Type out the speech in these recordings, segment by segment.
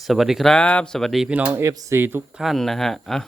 สวัสดีครับ สวัสดีพี่น้อง FC ทุกท่านนะฮะอะ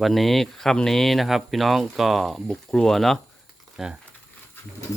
วันนี้ค่ำนี้นะครับพี่น้องก็บุกครัวเนาะนะ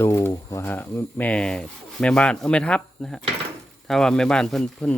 ดูนะฮะแม่แม่บ้านเออแม่ทัพนะฮะถ้าว่าแม่บ้านเพิ่นเพิ่น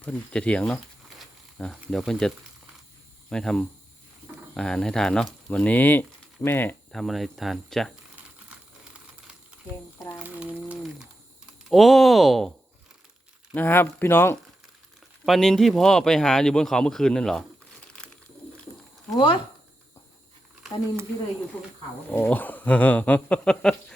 เพิ่นจะเถียงเนาะนะเดี๋ยวเพิ่นจะไม่ทำอาหารให้ทานเนาะวันนี้แม่ทำอะไรทานจ้ะแกงปลานินโอ้นะครับพี่น้อง ปลานินที่พ่อไปหาอยู่บนเขาเมื่อคืนนั่นเหรอ โอ้ยปลานินที่เลยอยู่บนเขาโอ้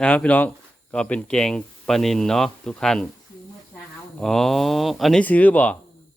นะครับพี่น้องก็เป็นแกงปลานินเนาะทุกท่าน ซื้อเมื่อเช้าอ๋อ อันนี้ซื้อบ่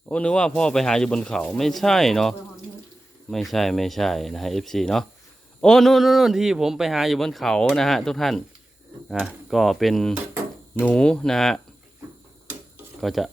โอ้นึกว่าพ่อไปหาอยู่บนเขาไม่ใช่เนาะ ไม่ใช่ไม่ใช่นะฮะ FC เนาะ โอ้นู่นนู่นนู่นที่ผมไปหาอยู่บนเขานะฮะทุกท่านนะก็เป็นหนูนะฮะก็จะ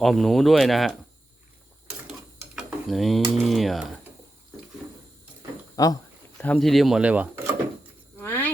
ออมหนูด้วยนะฮะนี่อะเอ้าทำทีเดียวหมดเลยวะไม่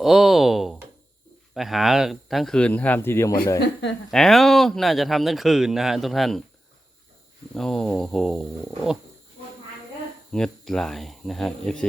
โอ้ ไปหาทั้งคืนทำทีเดียวหมดเลย แอ้วน่าจะทำทั้งคืนนะฮะทุกท่าน โอ้โหเงึดหลายนะฮะ FC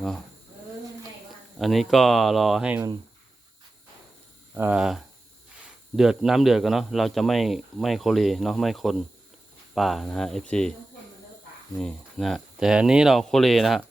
เนาะอันนี้ก็รอให้มันอ่า เดือดน้ำเดือดกันเนาะเราจะไม่ไม่โคเลเนาะไม่คนป่านะฮะ FC นี่นะแต่อันนี้เราโคเลนะฮะ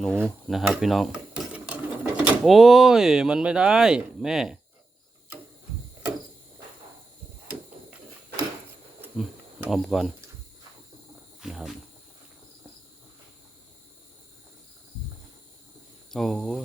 หนูนะครับพี่น้อง โอ้ย มันไม่ได้ แม่อมอมก่อนนะครับ โอ้ย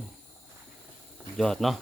ยอดเนาะ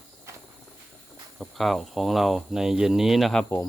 กับข้าวของเราในเย็นนี้นะครับผม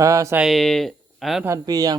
อ่าใส่อันนั้นพันปียัง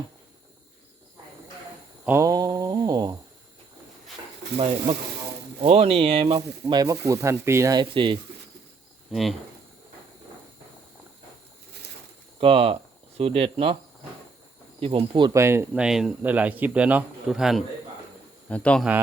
โอ้ใบมะโอ้ นี่ไงมะใบมะกรูดพันปีนะ FC นี่ ก็สูตรเด็ดเนาะที่ผมพูดไปในหลาย ๆ คลิปแล้วเนาะทุกท่านนะ ต้องหา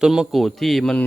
ต้นมะกรูดที่มัน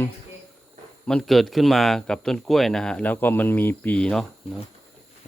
มันเกิดขึ้นมากับต้นกล้วยนะฮะ แล้วก็มันมีปีเนาะเนาะ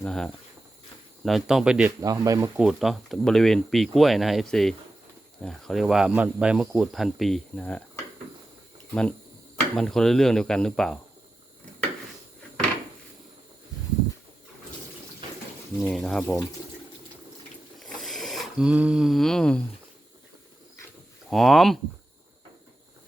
นะฮะเราต้องไปเด็ดเนาะใบมะกรูดเนาะบริเวณปีกล้วยนะฮะ FC นะเขาเรียกว่ามันใบมะกรูดพันปีนะฮะมันมันคนละเรื่องเดียวกันหรือเปล่า นี่นะครับผม อืม หอม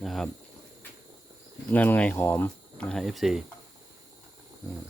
นะครับ นั่นไงหอมนะฮะ FC อืม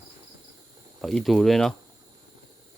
ผักอีตูด้วยเนาะ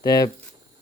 แต่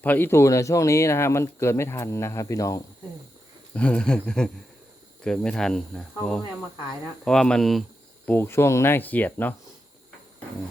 ผักอีตูนะช่วงนี้นะฮะมันเกิดไม่ทันนะครับพี่น้อง เกิดไม่ทันนะเพเขาราะไม่เอามาขายแล้วเพราะว่ามันปลูกช่วงหน้าเขียดเนาะอืม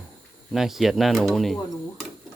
หน้าเขียดหน้าหนูนี่คั่วหนู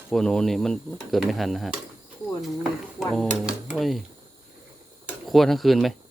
พวกหนูนี่มันมันเกิดไม่ทันนะฮะคั่วหนูนี่ทุกวันโอ้โอ้ยคั่วทั้งคืนไหมฮะ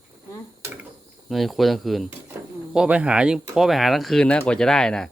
น่าจะคั่วทั้งคืนอืมพ่อไปหายิ่งพ่อไปหาทั้งคืนนะกว่าจะได้นะ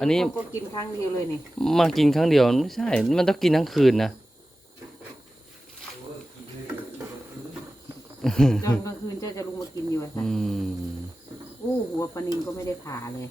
อันนี้เขาก็กินครั้งเดียวเลยนี่มากินครั้งเดียวไม่ใช่ มันต้องกินทั้งคืนนะเจ้ากลางคืนเจ้าจะลงมากินอยู่อะอืค่ะมอู้หัวปลานินก็ไม่ได้ผ่าเลย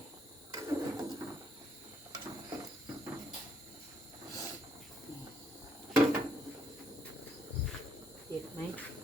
เจ็บไหม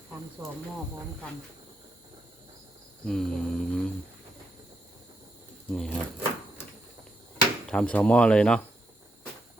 ทำสองหม้อพร้อมกัน อืม นี่ครับทำสองหม้อเลยเนาะ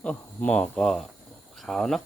โอ้หม้อก็ขาวเนาะ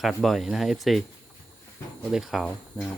ขาดบ่อยนะฮะ FC ก็เลยขาวนะฮะ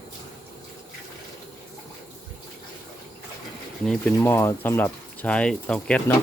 อันนี้เป็นหม้อสำหรับใช้เตาแก๊สเนาะ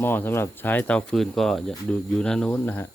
หม้อสำหรับใช้เตาฟืนก็อย่าดูอยู่ด้านนู้นนะฮะ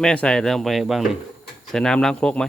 แม่ใส่อะไรลงไปบ้างนี่ใส่น้ำล้างครกไหม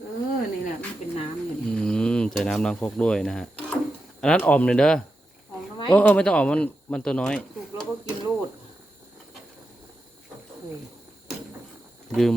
เออ นี่แหละมันเป็นน้ำอยู่อืนี่มใส่น้ำล้างครกด้วยนะฮะอันนั้นออมเลยเด้อหอมทำไมเออเออไม่ต้องออมมันมันตัวน้อยสุกแล้วก็กินรูดเฮ้ยลืม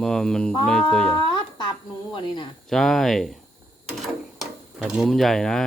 ว่ามันไม่ได้ตัวใหญ่ ป๊าดตับหนูวันนี้นะใช่แบบนู้มนใหญ่นะ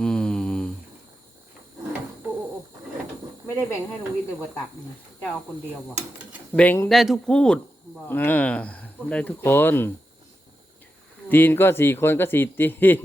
อืม โอ้โอ้โอ้ไม่ได้แบ่งให้ลุงวิทย์เลยบ่ตักนะจะเอาคนเดียวบ่ แบ่งได้ทุกพูดบ่อ่าได้ทุกคน ตีนก็สี่คนก็สี่ตีน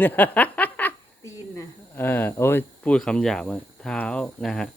ตีนนะเออโอ้ยพูดคำหยาบอะเท้านะฮะ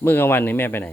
เมื่อกลางวันนี้แม่ไปไหน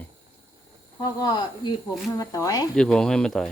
พ่อก็ยืดผมให้มาต่อยยืดผมให้มาต่อย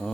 อ๋อ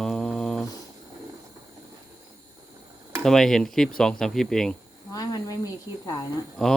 ทำไมเห็นคลิปสองสามคลิปเอง น้อยมันไม่มีคลิปถ่ายนะอ๋อ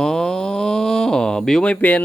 บิวไม่เป็น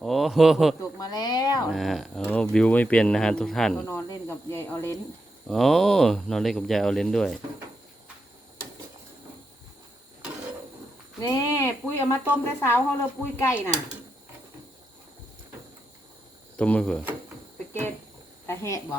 โอ้โหตกมาแล้วนะฮะโอ้บิวไม่เป็นนะฮะทุกท่านก็นอนเล่นกับยายออเรนจ์โอ้นอนเล่นกับยายเอาเลนด้วยนี่ปุ้ยเอามาต้มแต่เช้าเขาเลยปุ้ยไก่น่ะต้มไม่เผื่อไปเก็ตตะแหะบ่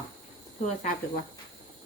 โทรศัพท์ตึกว่า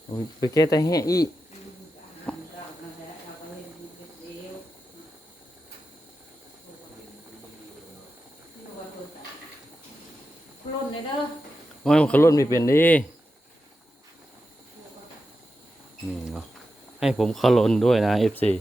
โอ้ยไปแก้แต่แห่อี ล่นเลยเด้อไม่มันขลุ่นไม่เป็นดินี่เนาะให้ผมขลุ่นด้วยนะเอฟซี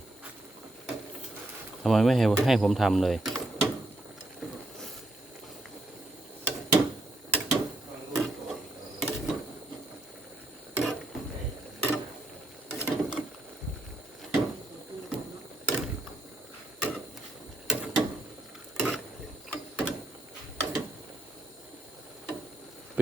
ทำไมไม่ให้ให้ผมทำเลย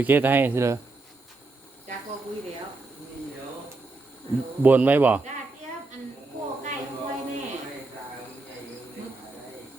เกตให้สิเลยจากก็ปุ้ยแล้วบนไว้บ่กาเทียบอันโค้ไก่ห้วยแม่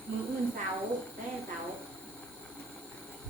มืออื่นเสาได้เสา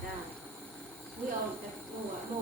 จ้าปุ้ยเอาแต่โลอะโล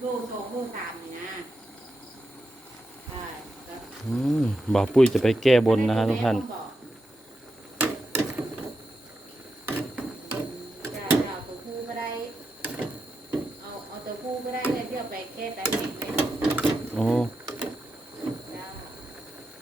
โลสองโลสามนี่นะใช่แล้วอืมบ่าวปุ้ยจะไปแก้บนนะฮะทุกท่าน จ้าจ้าตัวผู้ก็ได้ เอาเอาตัวผู้ก็ได้เลยเที่ยวไปแก้แต่เด็กเลย โอ้ จ้า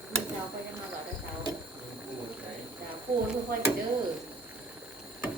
พี่เช้าก็ จะมาบอกแต่เช้าจ้าผู้ทุกคนเด้อ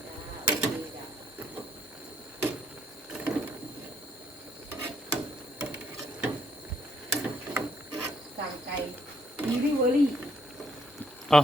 จ้าโอเคจ้าสั่งไก่มีริเวอรี่เอา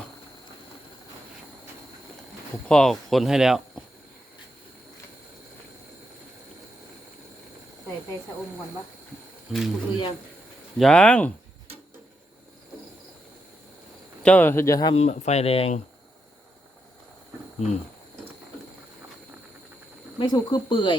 พ่อคนให้แล้วใส่ไปสะอมก่อนปะอืมคือยังยัง เจ้าจะทำไฟแรง อืม ไม่สุกคือเปื่อย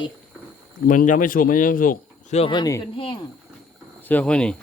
มันยังไม่สุกมันยังไม่สุก เสื้อค่อยนี่ำจนแห้ง เสื้อค่อยนี่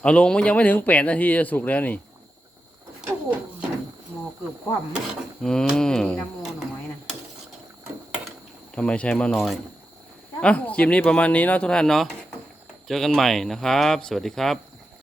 เอาลงมันยังไม่ถึงแปดนาทีจะสุกแล้วนี่ โอ้โหหมอเกือบคว่ำอืมมีน้ำโมน้อยนะทำไมใช้มาน้อย อะ คลิปนี้ประมาณนี้เนาะทุกท่านเนาะ เจอกันใหม่นะครับ สวัสดีครับ